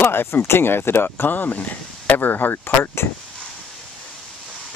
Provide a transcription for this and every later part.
Live from KingArthur.com in Everhart Park,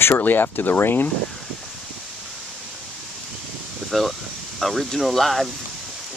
shortly after the rain, with the original live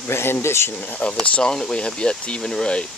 rendition of a song that we have yet to even write.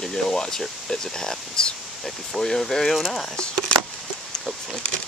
You're going to watch it as it happens, right before your very own eyes, hopefully.